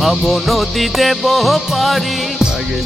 ভাব নদী দেব পারি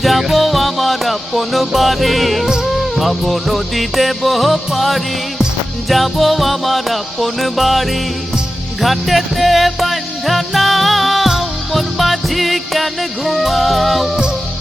যাব আমার আপন বাড়ি। ভাব নদী দেব পারি যাব আমার আপন বাড়ি। ঘাটেতে বান্ধা নাও মন মাঝি কেন ঘুমাও?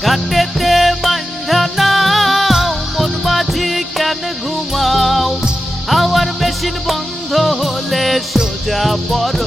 ঘাটেতে বান্ধা নাও মন মাঝি কেন ঘুমাও? হাওয়ার মেশিন বন্ধ হলে সোজা পরকাল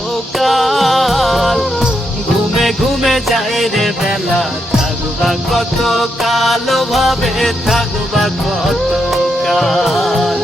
ঘুমে যায় রে বেলা। থাকবা কত কাল, ভাবে থাকবা কত কাল।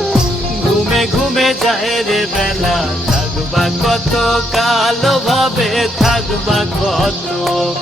ঘুমে ঘুমে যায় রে বেলা। থাকবা কত কাল, ভাবে থাকবা কত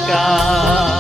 কাল।